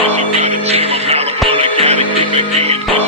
It's a matter of time I'm out of all I gotta give again.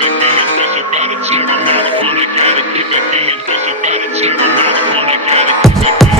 Keep it, tell me now, I wanna get it. keep it can't, cause about it, tell me now, I wanna get it.